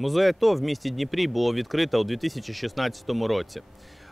Музей АТО в місті Дніпрі було відкрито у 2016 році.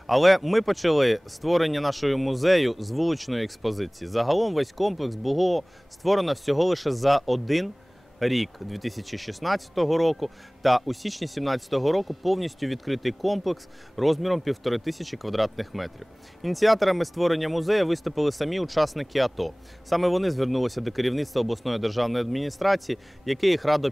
Але ми почали створення нашого музею з вуличної експозиції. Загалом весь комплекс було створено всього лише за один рік 2016 року. Та у січні 2017 року повністю відкритий комплекс розміром півтори тисячі квадратних метрів. Ініціаторами створення музею виступили самі учасники АТО. Саме вони звернулися до керівництва обласної державної адміністрації, яке їх радо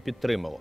підтримало.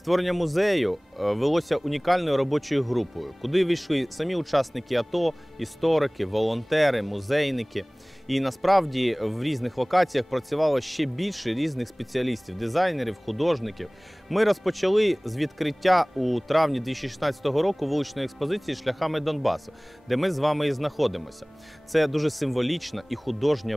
Створення музею е, велося унікальною робочою групою, куди війшли самі учасники АТО, історики, волонтери, музейники. І насправді в різних локаціях працювало ще більше різних спеціалістів, дизайнерів, художників. Ми розпочали з відкриття у травні 2016 року вуличної експозиції шляхами Донбасу, де ми з вами і знаходимося. Це дуже символічна і художня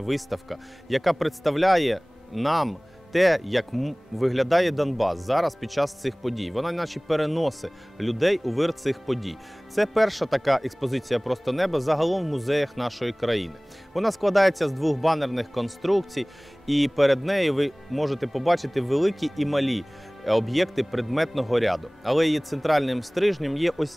виставка, яка представляє нам те, як виглядає Донбас зараз під час цих подій. Вона наче переносить людей у вир цих подій. Це перша така експозиція просто неба загалом в музеях нашої країни. Вона складається з двох банерних конструкцій, і перед нею ви можете побачити великі і малі об'єкти предметного ряду. Але її центральним стрижнем є ось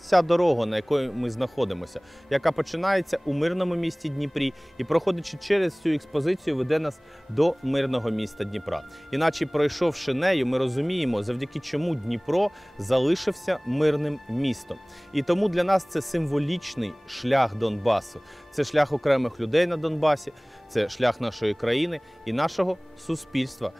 ця дорога, на якій ми знаходимося, яка починається у мирному місті Дніпрі і, проходячи через цю експозицію, веде нас до мирного міста Дніпра. Іначе, пройшовши нею, ми розуміємо, завдяки чому Дніпро залишився мирним містом. І тому для нас це символічний шлях Донбасу. Це шлях окремих людей на Донбасі, це шлях нашої країни і нашого суспільства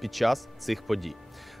під час цих подій.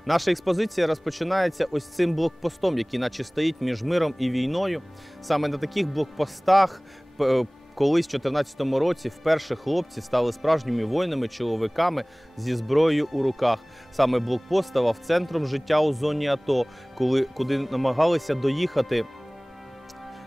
Наша експозиція розпочинається ось цим блокпостом, який наче стоїть між миром і війною. Саме на таких блокпостах колись в 2014 році вперше хлопці стали справжніми воїнами, чоловіками зі зброєю у руках. Саме блокпост ставав центром життя у зоні АТО, коли куди намагалися доїхати.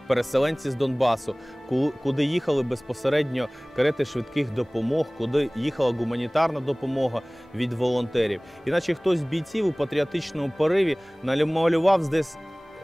Переселенці з Донбасу, ку- куди їхали безпосередньо карети швидких допомог, куди їхала гуманітарна допомога від волонтерів. Іначе хтось з бійців у патріотичному пориві намалював десь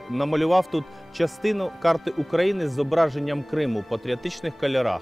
намалював тут частину карти України з зображенням Криму у патріотичних кольорах.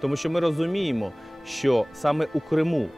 Тому що ми розуміємо, що саме у Криму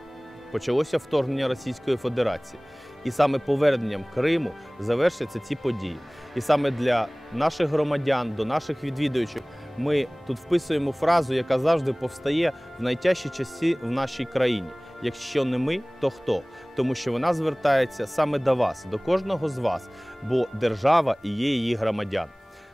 почалося вторгнення Російської Федерації. І саме поверненням Криму завершаться ці події. І саме для наших громадян, до наших відвідувачів, ми тут вписуємо фразу, яка завжди повстає в найтяжчі часи в нашій країні. Якщо не ми, то хто? Тому що вона звертається саме до вас, до кожного з вас, бо держава і є її громадян.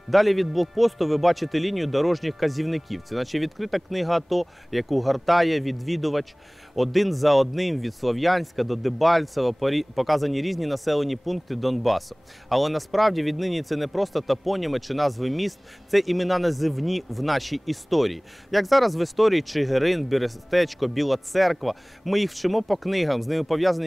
Далі від блокпосту ви бачите лінію дорожніх казівників. Це наче відкрита книга АТО, яку гортає відвідувач. Один за одним від Слов'янська до Дебальцева показані різні населені пункти Донбасу. Але насправді віднині це не просто топоніми чи назви міст, це імена називні в нашій історії. Як зараз в історії Чигирин, Берестечко, Біла Церква, ми їх вчимо по книгам, з ними пов'язані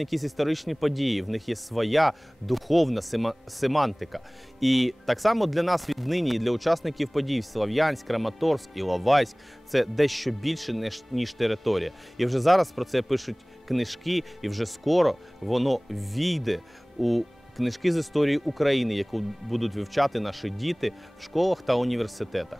якісь історичні події. В них є своя духовна семантика. І так само для нас віднині, і для учасників подій Слов'янськ, Краматорськ, Іловайськ це дещо більше ніж територія. І вже зараз про це пишуть книжки, і вже скоро воно війде у книжки з історії України, яку будуть вивчати наші діти в школах та університетах.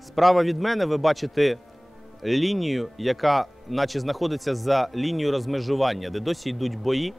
Справа від мене ви бачите лінію, яка наче знаходиться за лінією розмежування, де досі йдуть бої,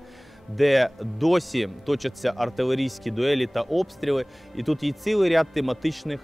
де досі точаться артилерійські дуелі та обстріли. І тут є цілий ряд тематичних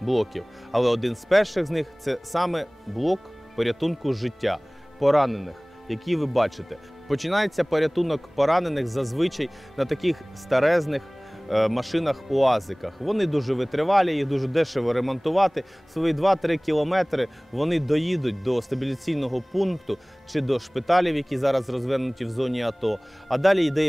блоків. Але один з перших з них це саме блок порятунку життя поранених, які ви бачите. Починається порятунок поранених зазвичай на таких старезних е, машинах-уазиках. Вони дуже витривалі, їх дуже дешево ремонтувати. Свої 2-3 кілометри вони доїдуть до стабіляційного пункту чи до шпиталів, які зараз розвернуті в зоні АТО. А далі йде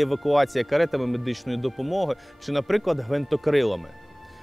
евакуація каретами медичної допомоги чи, наприклад, гвинтокрилами.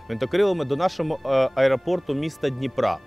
Гвинтокрилами до нашого е, аеропорту міста Дніпра.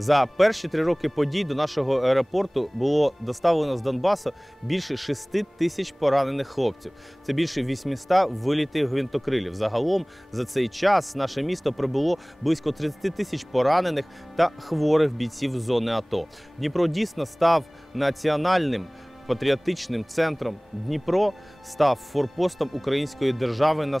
За перші три роки подій до нашого аеропорту було доставлено з Донбасу більше 6 тисяч поранених хлопців. Це більше 800 вилітих гвинтокрилів. Загалом за цей час наше місто прибуло близько 30 тисяч поранених та хворих бійців зони АТО. Дніпро дійсно став національним. Патріотичним центром Дніпро став форпостом української держави на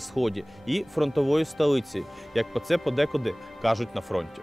сході і фронтовою столицею, як по це подекуди кажуть на фронті.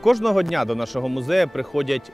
Кожного дня до нашого музею приходять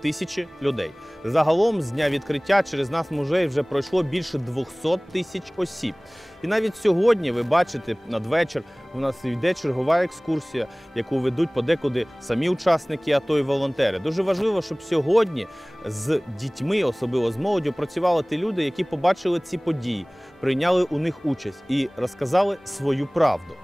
тисячі людей. Загалом з дня відкриття через нас музей вже пройшло більше 200 тисяч осіб. І навіть сьогодні ви бачите надвечір у нас йде чергова екскурсія, яку ведуть подекуди самі учасники, АТО і волонтери. Дуже важливо, щоб сьогодні з дітьми, особливо з молоддю, працювали ті люди, які побачили ці події, прийняли у них участь і розказали свою правду.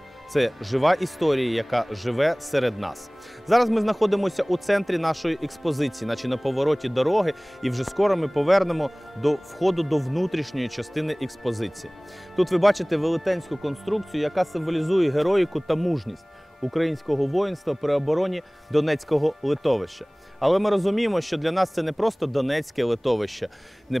Це жива історія, яка живе серед нас. Зараз ми знаходимося у центрі нашої експозиції, наче на повороті дороги, і вже скоро ми повернемо до входу до внутрішньої частини експозиції. Тут ви бачите велетенську конструкцію, яка символізує героїку та мужність українського воїнства при обороні Донецького литовища. Але ми розуміємо, що для нас це не просто Донецьке литовище, не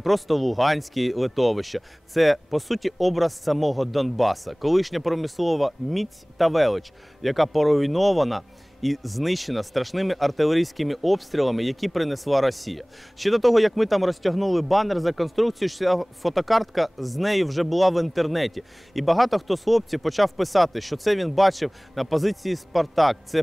просто Луганське литовище. Це по суті образ самого Донбаса, колишня промислова міць та велич, яка поруйнована і знищена страшними артилерійськими обстрілами, які принесла Росія. Ще до того, як ми там розтягнули банер за конструкцію, ця фотокартка з нею вже була в інтернеті. І багато хто з хлопців почав писати, що це він бачив на позиції Спартак, це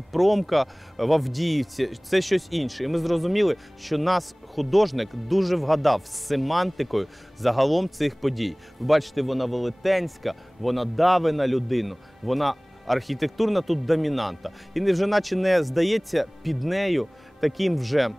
промка в Авдіївці, це щось інше. І ми зрозуміли, що нас художник дуже вгадав з семантикою загалом цих подій. Ви бачите, вона велетенська, вона дави на людину, вона архітектурна тут домінанта. І вже наче не здається під нею таким вже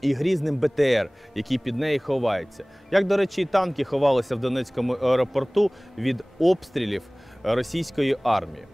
і грізним БТР, який під нею ховається. Як, до речі, і танки ховалися в Донецькому аеропорту від обстрілів російської армії.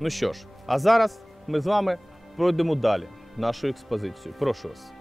Ну що ж, а зараз ми з вами пройдемо далі нашу експозицію. Прошу вас.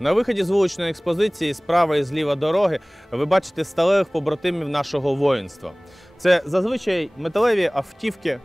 На виході з вуличної експозиції справа і зліва дороги ви бачите сталевих побратимів нашого воїнства. Це зазвичай металеві автівки,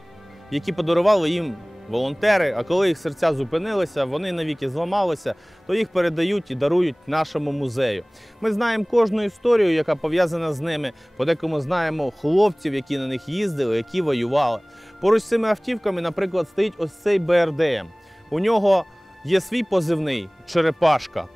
які подарували їм волонтери. А коли їх серця зупинилися, вони навіки зламалися, то їх передають і дарують нашому музею. Ми знаємо кожну історію, яка пов'язана з ними. Подекому знаємо хлопців, які на них їздили, які воювали. Поруч з цими автівками, наприклад, стоїть ось цей БРДМ. У нього є свій позивний черепашка.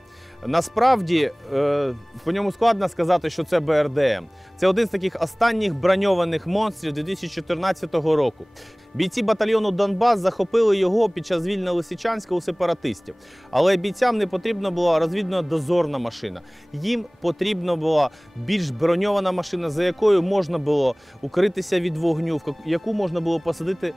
Насправді е, по ньому складно сказати, що це БРДМ. Це один з таких останніх броньованих монстрів 2014 року. Бійці батальйону Донбас захопили його під час звільнення Лисичанська у сепаратистів. Але бійцям не потрібна була розвідна дозорна машина. Їм потрібна була більш броньована машина, за якою можна було укритися від вогню, в яку можна було посадити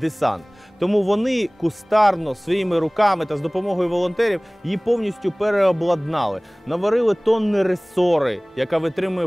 десант. Тому вони кустарно своїми руками та з допомогою волонтерів її повністю переобладнали, наварили тонни ресори, яка витримує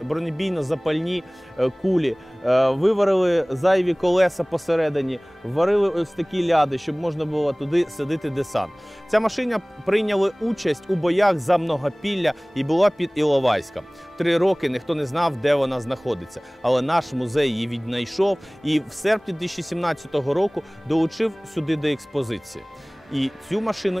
бронебійно запальні е, кулі, виварили зайві колеса посередині, варили ось такі ляди, щоб можна було туди садити десант. Ця машина прийняла участь у боях за многопілля і була під Іловайськом. Три роки ніхто не знав, де вона знаходиться. Але наш музей її віднайшов і в серпні 2017 року долучив сюди до експозиції. І цю машину,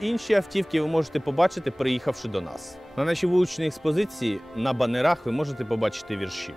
інші автівки ви можете побачити, приїхавши до нас. На нашій вуличній експозиції на банерах ви можете побачити вірші.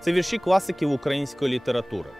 Це вірші класиків української літератури.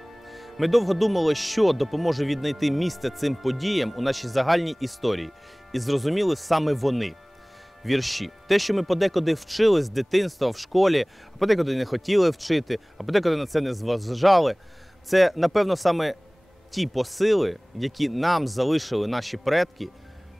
Ми довго думали, що допоможе віднайти місце цим подіям у нашій загальній історії, і зрозуміли саме вони. Вірші. Те, що ми подекуди вчили з дитинства в школі, а подекуди не хотіли вчити, а подекуди на це не зважали. Це, напевно, саме ті посили, які нам залишили наші предки,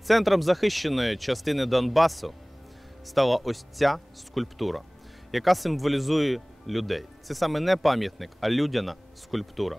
центром захищеної частини Донбасу стала ось ця скульптура, яка символізує людей. Це саме не пам'ятник, а людяна скульптура.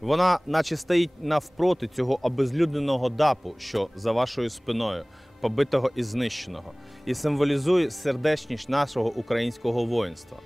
Вона, наче стоїть навпроти цього обезлюдненого дапу, що за вашою спиною, побитого і знищеного, і символізує сердечність нашого українського воїнства.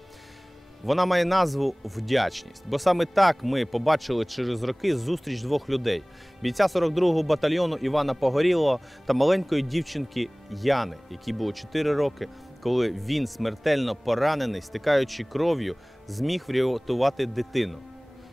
Вона має назву вдячність, бо саме так ми побачили через роки зустріч двох людей: бійця 42-го батальйону Івана Погорілого та маленької дівчинки Яни, якій було 4 роки, коли він смертельно поранений, стикаючи кров'ю, зміг врятувати дитину,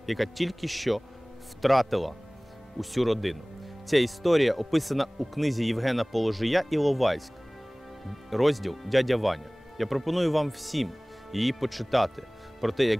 яка тільки що втратила усю родину. Ця історія описана у книзі Євгена Положия Іловайськ, розділ Дядя Ваня. Я пропоную вам всім її почитати про те, як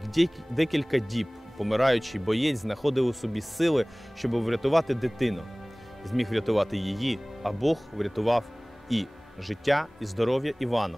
декілька діб помираючий боєць знаходив у собі сили, щоб врятувати дитину. Зміг врятувати її, а Бог врятував і життя, і здоров'я Івану,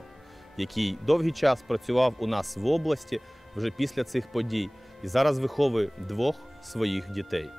який довгий час працював у нас в області вже після цих подій і зараз виховує двох своїх дітей.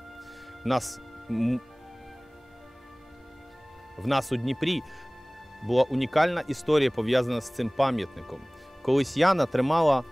В нас в нас у Дніпрі була унікальна історія пов'язана з цим пам'ятником. Колись Яна тримала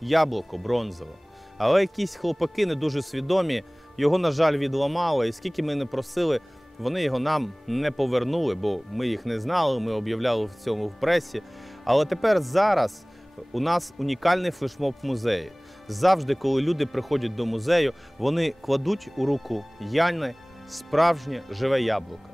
яблуко бронзове, але якісь хлопаки не дуже свідомі його, на жаль, відламали. І скільки ми не просили, вони його нам не повернули, бо ми їх не знали, ми об'являли в цьому в пресі. Але тепер зараз у нас унікальний флешмоб музею. Завжди, коли люди приходять до музею, вони кладуть у руку Яни справжнє живе яблуко.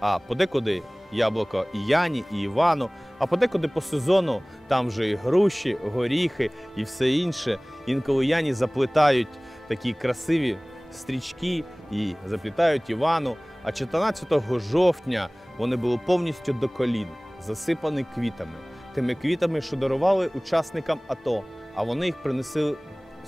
А подекуди яблуко і Яні, і Івану, а подекуди по сезону там вже і груші, горіхи і все інше. Інколи Яні заплетають такі красиві стрічки і заплітають Івану. А 14 жовтня вони були повністю до колін, засипані квітами, тими квітами, що дарували учасникам АТО, а вони їх принесли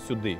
сюди,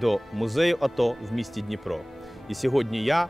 до музею АТО в місті Дніпро. І сьогодні я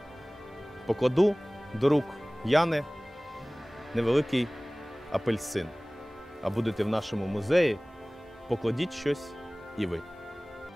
покладу до рук Яни невеликий апельсин. А будете в нашому музеї, покладіть щось і ви.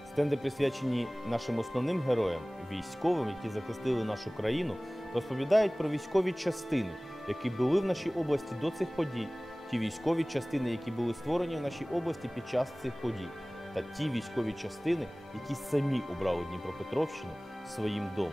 Стенди присвячені нашим основним героям, військовим, які захистили нашу країну, розповідають про військові частини, які були в нашій області до цих подій, ті військові частини, які були створені в нашій області під час цих подій, та ті військові частини, які самі обрали Дніпропетровщину своїм домом.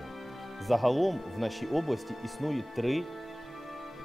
Загалом в нашій області існує три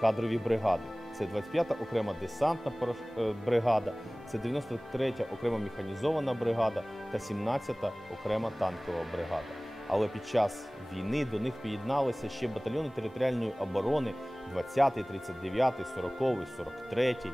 кадрові бригади. Це 25-та окрема десантна е, бригада, це 93-я окрема механізована бригада та 17-та окрема танкова бригада. Але під час війни до них приєдналися ще батальйони територіальної оборони 20-й, 39-й, 40-й, 43-й.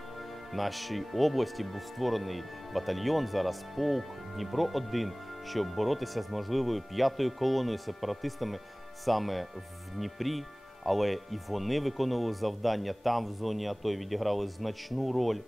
В нашій області був створений батальйон, зараз полк Дніпро-1, щоб боротися з можливою п'ятою колоною сепаратистами саме в Дніпрі. Але і вони виконували завдання там, в зоні АТО, і відіграли значну роль.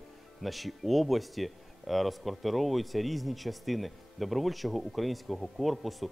В нашій області е, розквартировуються різні частини добровольчого українського корпусу,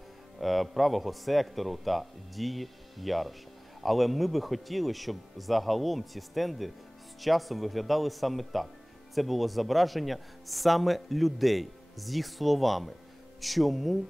правого сектору та дії Яроша. Але ми би хотіли, щоб загалом ці стенди з часом виглядали саме так. Це було зображення саме людей з їх словами, чому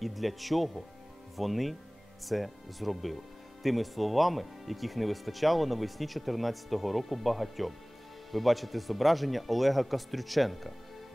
і для чого вони це зробили. Тими словами, яких не вистачало навесні 2014 року багатьом. Ви бачите зображення Олега Кострюченка,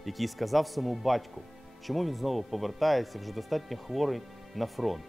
який сказав своєму батьку, чому він знову повертається вже достатньо хворий на фронт,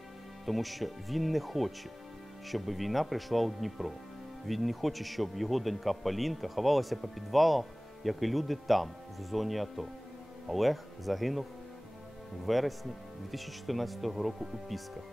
тому що він не хоче, щоб війна прийшла у Дніпро. Він не хоче, щоб його донька Полінка ховалася по підвалах, як і люди там, в зоні АТО. Олег загинув в вересні 2014 року у Пісках,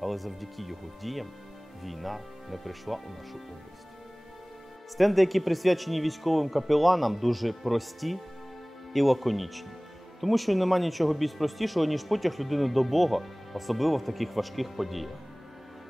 але завдяки його діям війна не прийшла у нашу область. Стенди, які присвячені військовим капеланам, дуже прості і лаконічні, тому що нема нічого більш простішого, ніж потяг людини до Бога, особливо в таких важких подіях.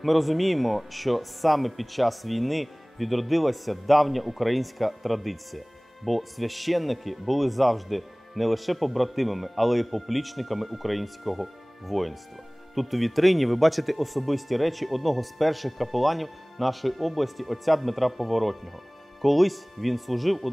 Ми розуміємо, що саме під час війни відродилася давня українська традиція, бо священники були завжди не лише побратимами, але й поплічниками українського воїнства. Тут у вітрині ви бачите особисті речі одного з перших капеланів нашої області, отця Дмитра Поворотнього. Колись він служив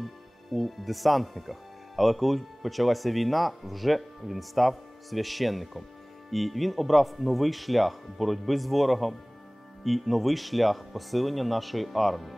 у, десантниках, але коли почалася війна, вже він став священником. І він обрав новий шлях боротьби з ворогом і новий шлях посилення нашої армії.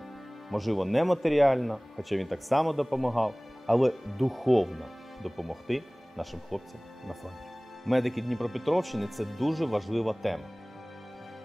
Можливо, не матеріально, хоча він так само допомагав, але духовно допомогти нашим хлопцям на фронті. Медики Дніпропетровщини це дуже важлива тема.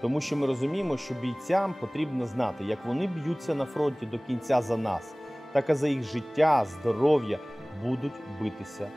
Тому що ми розуміємо, що бійцям потрібно знати, як вони б'ються на фронті до кінця за нас, так і за їх життя, здоров'я будуть битися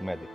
медики.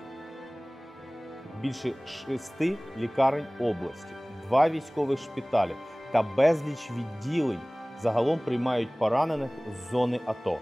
Більше шести лікарень області, два військових шпиталі та безліч відділень загалом приймають поранених з зони АТО.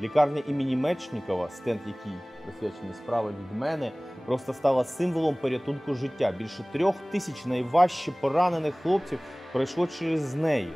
Лікарня імені Мечнікова, стенд, який присвячений справа від мене, просто стала символом порятунку життя. Більше трьох тисяч найважче поранених хлопців пройшло через неї.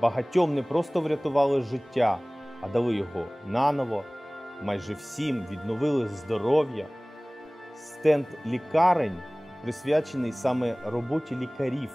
Багатьом не просто врятували життя, а дали його наново. Майже всім відновили здоров'я. Стенд лікарень присвячений саме роботі лікарів,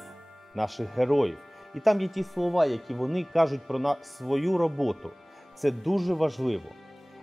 наших героїв. І там є ті слова, які вони кажуть про свою роботу. Це дуже важливо.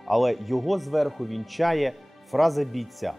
Але його зверху вінчає фраза бійця: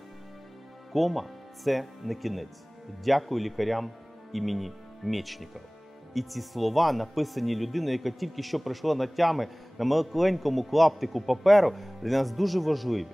Кома це не кінець. Дякую лікарям імені Мечнікова. І ці слова, написані людиною, яка тільки що прийшла на тями на маленькому клаптику паперу, для нас дуже важливі.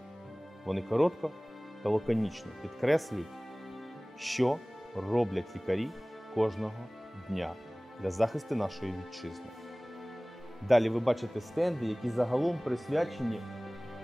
Вони коротко та лаконічно підкреслюють, що роблять лікарі кожного дня для захисту нашої вітчизни. Далі ви бачите стенди, які загалом присвячені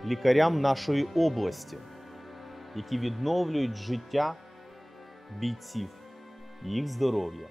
лікарям нашої області, які відновлюють життя бійців, їх здоров'я.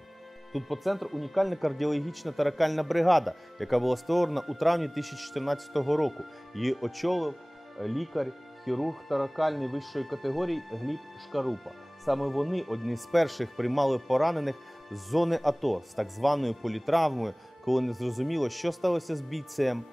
Тут по центру унікальна кардіологічна таракальна бригада, яка була створена у травні 2014 року. Її очолив е, лікар, хірург таракальний вищої категорії Гліб Шкарупа. Саме вони одні з перших приймали поранених з зони АТО з так званою політравмою, коли не зрозуміло, що сталося з бійцем.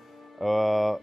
Е,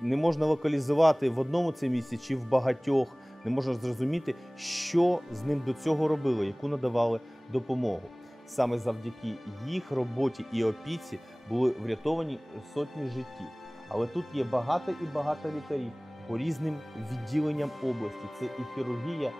Не можна локалізувати в одному це місці чи в багатьох. Не можна зрозуміти, що з ним до цього робили, яку надавали допомогу. Саме завдяки їх роботі і опіці були врятовані сотні життів. Але тут є багато і багато лікарів по різним відділенням області. Це і хірургія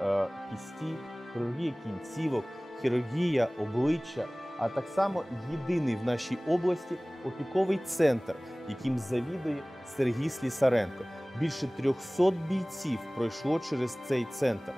е, кісті, хірургія кінцівок, хірургія обличчя, а так само єдиний в нашій області опіковий центр, яким завідує Сергій Слісаренко. Більше 300 бійців пройшло через цей центр,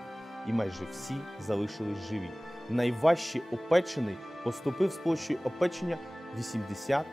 і майже всі залишились живі. Найважче опечений поступив з площею опечення 86%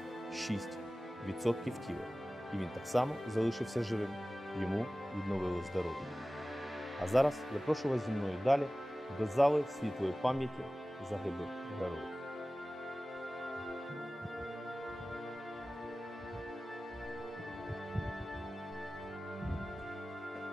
тіла. І він так само залишився живим. Йому відновили здоров'я. А зараз я вас зі мною далі до зали світлої пам'яті загиблих героїв.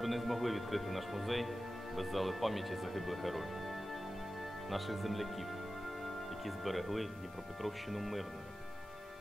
Ми не змогли відкрити наш музей без зали пам'яті загиблих героїв, наших земляків, які зберегли Дніпропетровщину мирною,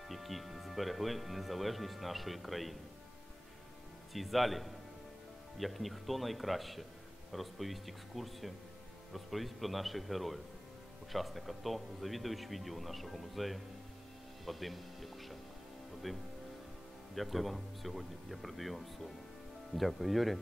які зберегли незалежність нашої країни. В цій залі, як ніхто найкраще, розповість екскурсію, розповість про наших героїв, учасник АТО, завідувач відділу нашого музею Вадим Якушенко. Вадим, дякую Дякую. вам сьогодні. Я передаю вам слово. Дякую, Юрій.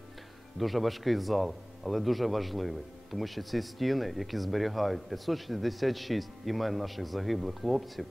Дуже важкий зал, але дуже важливий, тому що ці стіни, які зберігають 566 імен наших загиблих хлопців,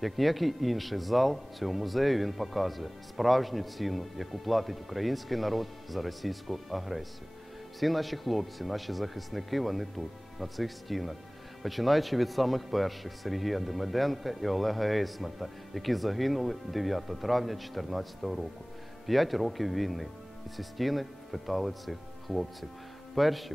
як ніякий інший зал цього музею, він показує справжню ціну, яку платить український народ за російську агресію. Всі наші хлопці, наші захисники, вони тут, на цих стінах. Починаючи від самих перших Сергія Демиденка і Олега Ейсмерта, які загинули 9 травня 2014 року. П'ять років війни. І ці стіни впитали цих хлопців. Перші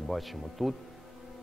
бачимо тут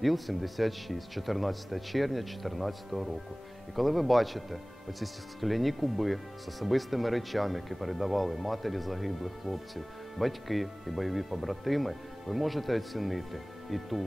Іл-76, 14 червня 2014 року. І коли ви бачите оці скляні куби з особистими речами, які передавали матері загиблих хлопців, батьки і бойові побратими, ви можете оцінити і ту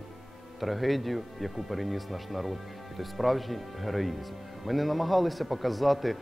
трагедію, яку переніс наш народ, і той справжній героїзм. Ми не намагалися показати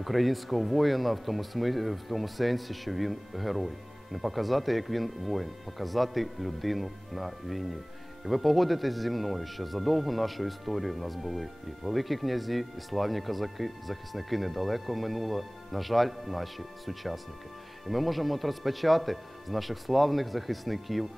українського воїна в тому, в тому сенсі, що він герой. Не показати, як він воїн, показати людину на війні. І ви погодитесь зі мною, що задовго нашої історії в нас були і великі князі, і славні козаки, захисники недалеко минуло, на жаль, наші сучасники. І ми можемо от розпочати з наших славних захисників,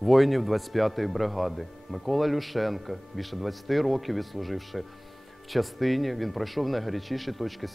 воїнів 25-ї бригади. Микола Люшенко, більше 20 років відслуживши в частині, він пройшов найгарячіші точки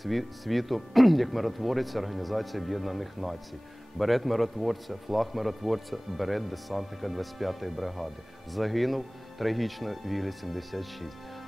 світу як миротворець Організації Об'єднаних Націй. Берет миротворця, флаг миротворця, берет десантника 25-ї бригади. Загинув трагічно Вілі 76.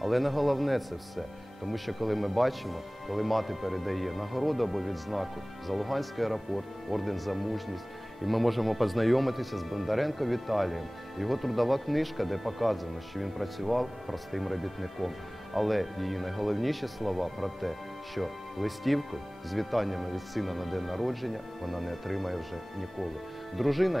Але не головне це все. Тому що коли ми бачимо, коли мати передає нагороду або відзнаку за Луганський аеропорт, орден за мужність, і ми можемо познайомитися з Бондаренко Віталієм, його трудова книжка, де показано, що він працював простим робітником. Але її найголовніші слова про те, що листівку з вітаннями від сина на день народження вона не отримає вже ніколи. Дружина,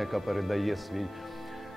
яка передає свій,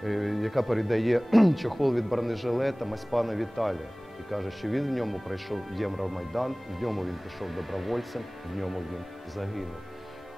е, яка передає чохол від бронежилета Маспана Віталія і каже, що він в ньому пройшов Євромайдан, в ньому він пішов добровольцем, в ньому він загинув.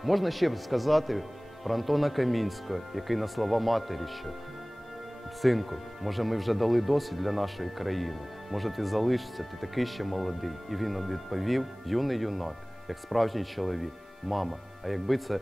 Можна ще сказати про Антона Камінського, який на слова матері, що Синку, може, ми вже дали досвід для нашої країни. Може, ти залишишся, ти такий ще молодий. І він відповів: юний юнак, як справжній чоловік, мама. А якби це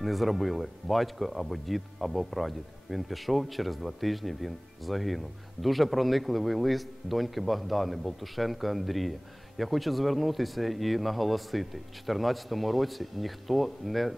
не зробили батько або дід, або прадід. Він пішов через два тижні. Він загинув. Дуже проникливий лист доньки Богдани, Болтушенка Андрія, Я хочу звернутися і наголосити, в 2014 році ніхто не,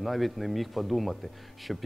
навіть не міг подумати, що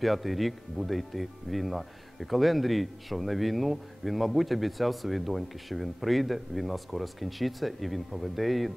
п'ятий рік буде йти війна. І коли Андрій йшов на війну, він, мабуть, обіцяв своїй доньці, що він прийде, війна скоро скінчиться, і він поведе її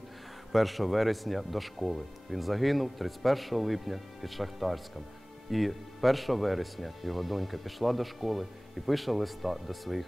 1 вересня до школи. Він загинув 31 липня під Шахтарськом. І 1 вересня його донька пішла до школи і пише листа до своїх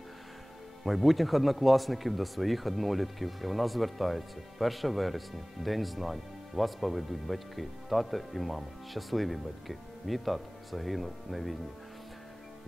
майбутніх однокласників, до своїх однолітків. І вона звертається 1 вересня, День знань. Вас поведуть батьки, тато і мама. Щасливі батьки. Мій тато загинув на війні.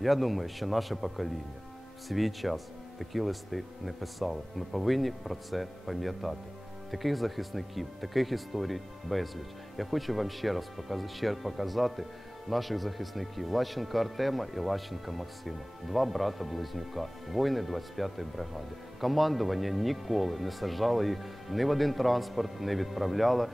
Я думаю, що наше покоління в свій час такі листи не писало. Ми повинні про це пам'ятати. Таких захисників, таких історій безліч. Я хочу вам ще раз показ- ще показати наших захисників Лащенка Артема і Лащенка Максима, два брата-близнюка, воїни 25-ї бригади. Командування ніколи не саджало їх ні в один транспорт, не відправляло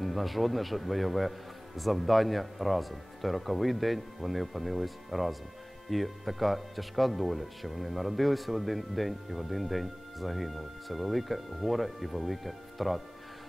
на жодне бойове завдання разом. В той роковий день вони опинились разом. І така тяжка доля, що вони народилися в один день і в один день загинули. Це велике горе і велика втрата.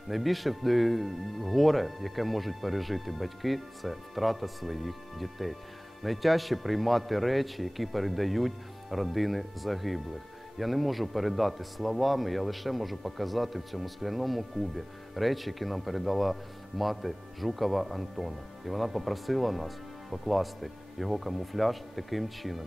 Найбільше е, горе, яке можуть пережити батьки, це втрата своїх дітей. Найтяжче приймати речі, які передають родини загиблих. Я не можу передати словами, я лише можу показати в цьому скляному кубі речі, які нам передала мати Жукова Антона. І вона попросила нас покласти його камуфляж таким чином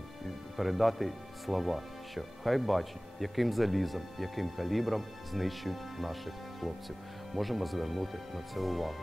передати слова, що хай бачить, яким залізом, яким калібром знищують наших хлопців. Можемо звернути на це увагу.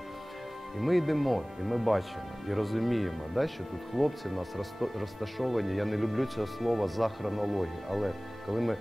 І ми йдемо, і ми бачимо, і розуміємо, да, що тут хлопці в нас розташовані. Я не люблю цього слова за хронологію, але коли ми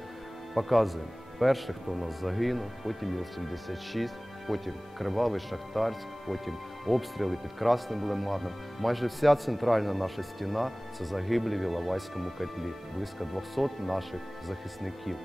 показуємо перший, хто у нас загинув, потім Іл-76, потім Кривавий Шахтарськ, потім обстріли під Красним Лиманом. Майже вся центральна наша стіна це загиблі в Іловайському котлі, близько 200 наших захисників.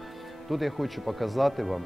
Тут я хочу показати вам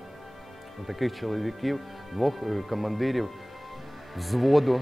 таких чоловіків, двох е, командирів взводу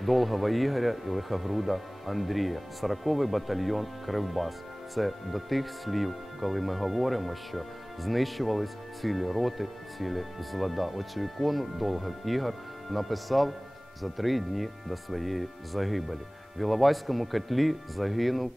Долгова Ігоря і Лихогруда Андрія, 40-й батальйон Кривбас. Це до тих слів, коли ми говоримо, що знищувались цілі роти, цілі взвода. Оцю ікону Долгов Ігор написав за три дні до своєї загибелі. В Іловайському котлі загинув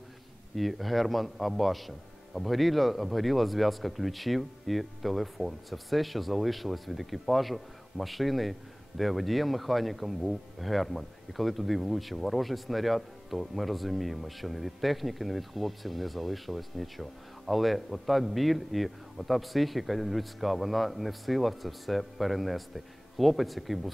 і Герман Абашин. Обгоріла, обгоріла зв'язка ключів і телефон. Це все, що залишилось від екіпажу машини, де водієм-механіком був Герман. І коли туди влучив ворожий снаряд, то ми розуміємо, що не від техніки, не від хлопців не залишилось нічого. Але ота біль і ота психіка людська, вона не в силах це все перенести. Хлопець, який був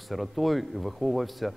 сиротою і виховувався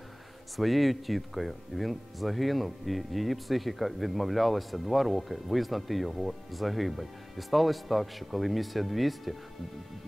своєю тіткою. Він загинув, і її психіка відмовлялася два роки визнати його загибель. І сталося так, що коли місія 200,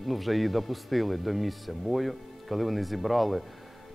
ну вже її допустили до місця бою, коли вони зібрали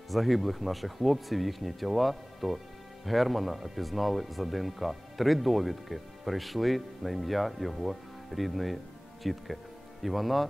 загиблих наших хлопців, їхні тіла, то Германа опізнали за ДНК. Три довідки прийшли на ім'я його рідної тітки. І вона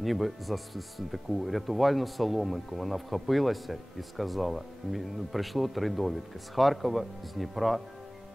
ніби за таку рятувальну соломинку вона вхопилася і сказала: ну, прийшло три довідки з Харкова, з Дніпра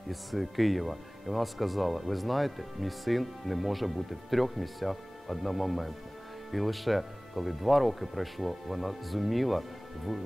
і з Києва. І вона сказала: ви знаєте, мій син не може бути в трьох місцях одномоментно. І лише коли два роки пройшло, вона зуміла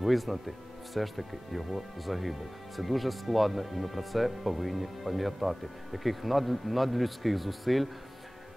визнати все ж таки його загибель. Це дуже складно, і ми про це повинні пам'ятати, яких над- надлюдських зусиль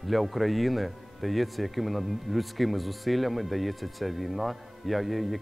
для України дається, якими надлюдськими зусиллями дається ця війна,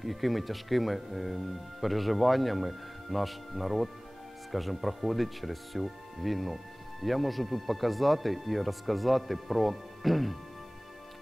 якими тяжкими е, переживаннями наш народ, скажімо, проходить через цю війну. Я можу тут показати і розказати про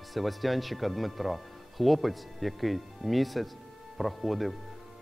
Севастянчика Дмитра, хлопець, який місяць проходив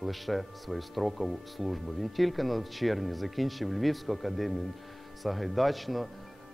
лише свою строкову службу. Він тільки на червні закінчив Львівську академію Сагайдачно,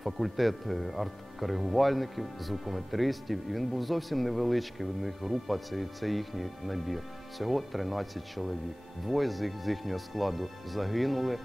факультет е, арт-коригувальників, звукометристів. І він був зовсім невеличкий. У них група це, це їхній набір. Всього 13 чоловік. Двоє з, їх, з їхнього складу загинули,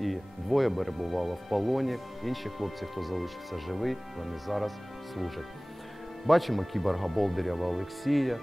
і двоє перебувало в полоні. Інші хлопці, хто залишився живий, вони зараз служать. Бачимо кіборга Болдирєва Олексія,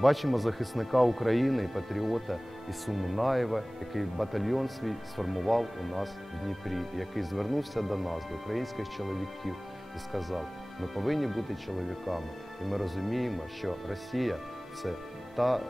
бачимо захисника України і патріота Ісу Мунаєва, який батальйон свій сформував у нас в Дніпрі, який звернувся до нас, до українських чоловіків, і сказав: ми повинні бути чоловіками. І ми розуміємо, що Росія це та е,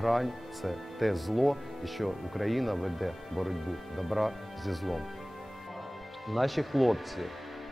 грань це те зло, і що Україна веде боротьбу добра зі злом. Наші хлопці,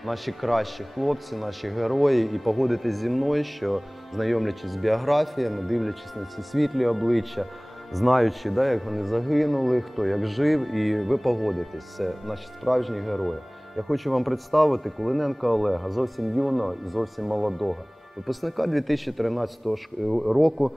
наші кращі хлопці, наші герої, і погодитись зі мною, що знайомлячись з біографіями, дивлячись на ці світлі обличчя, знаючи, да, як вони загинули, хто як жив, і ви погодитесь, це наші справжні герої. Я хочу вам представити Кулиненка Олега, зовсім юного і зовсім молодого, випускника 2013 ш- року,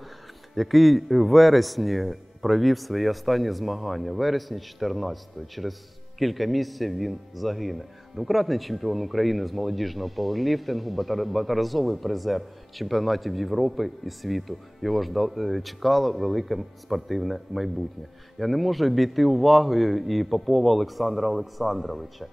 який в вересні провів свої останні змагання. Вересні 14-го. Через кілька місяців він загине. Двократний чемпіон України з молодіжного пауерліфтингу, батар- багаторазовий призер чемпіонатів Європи і світу. Його ж е, чекало велике спортивне майбутнє. Я не можу обійти увагою і Попова Олександра Олександровича.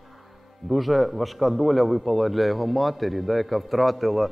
Дуже важка доля випала для його матері, да, яка втратила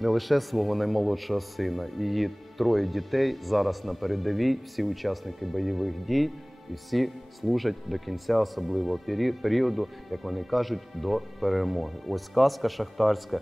не лише свого наймолодшого сина, її троє дітей зараз на передовій, всі учасники бойових дій, і всі служать до кінця особливого пері- періоду, як вони кажуть, до перемоги. Ось казка шахтарська,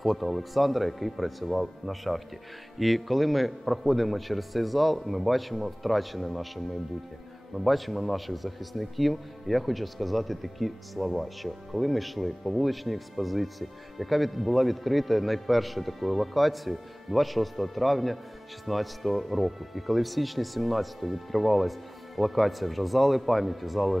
фото Олександра, який працював на шахті. І коли ми проходимо через цей зал, ми бачимо втрачене наше майбутнє. Ми бачимо наших захисників. І я хочу сказати такі слова: що коли ми йшли по вуличній експозиції, яка від, була відкрита найпершою такою локацією 26 травня 2016 року. І коли в січні 17 відкривалась локація вже зали пам'яті, зали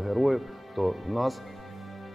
героїв, то в нас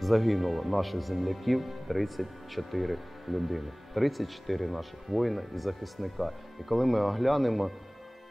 загинуло наших земляків 34 людини, 34 наших воїна і захисника. І коли ми оглянемо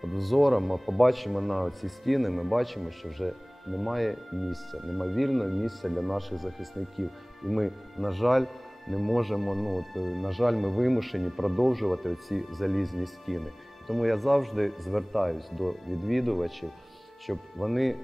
взором, ми побачимо на ці стіни, ми бачимо, що вже немає місця, немає вільного місця для наших захисників. І ми, на жаль, не можемо, ну е, на жаль, ми вимушені продовжувати ці залізні стіни. Тому я завжди звертаюсь до відвідувачів, щоб вони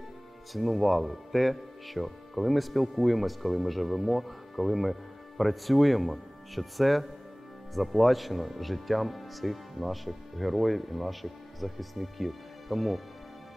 цінували те, що коли ми спілкуємось, коли ми живемо, коли ми працюємо, що це заплачено життям цих наших героїв і наших захисників. Тому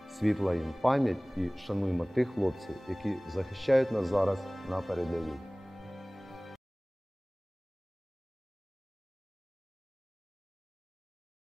світла їм пам'ять і шануємо тих хлопців, які захищають нас зараз на передовій.